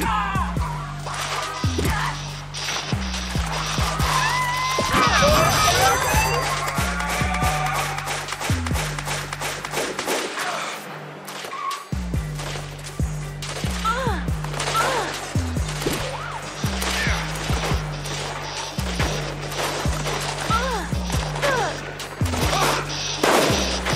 Ah!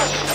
Look,